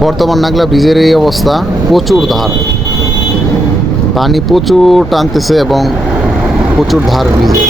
বর্তমান নাগলা ব্রিজের এই অবস্থা, প্রচুর ধার। পানি প্রচুর টানতেছে এবং প্রচুর ধার ব্রিজে।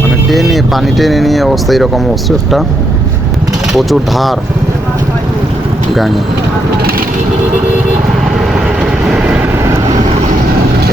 মানে টেনে, পানি টেনে নিয়ে অবস্থা এরকম অবস্থা। একটা প্রচুর ধার। গাঙে।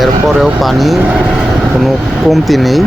এরপরেও পানি কমতি নেই।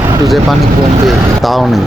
একটু যে পানি কমবে, তাও নেই।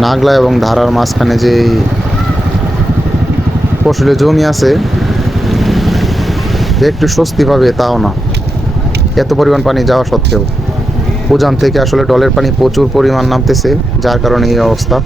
নাগলা এবং ধারার মাঝখানে যে ফসলের জমি আছে একটু স্বস্তি পাবে, তাও না। এত পরিমাণ পানি যাওয়া সত্ত্বেও। উজান থেকে আসলে ডলের পানি প্রচুর পরিমাণ নামতেছে, যার কারণে এই অবস্থা।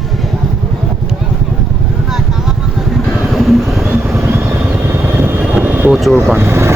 প্রচুর পানি।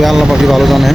তবে আল্লাহ পাখি ভালো জানে?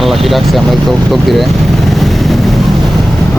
আল্লাহ কি রাখছে? আমরা তো তকদিরে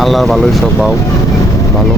আল্লাহর ভালোই সব পাও, ভালো।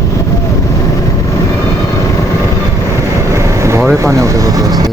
ঘরে পানি উঠে পড়তেছে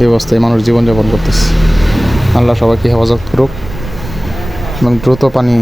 এই অবস্থায় মানুষ জীবনযাপন করতেছে। আল্লাহ সবাইকে হেফাজত করুক এবং দ্রুত পানি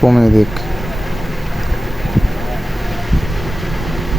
কমে দিক।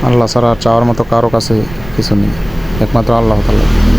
আল্লাহ ছাড়া চাওয়ার মতো কারও কাছে কিছু নেই। একমাত্র আল্লাহ তাআলা।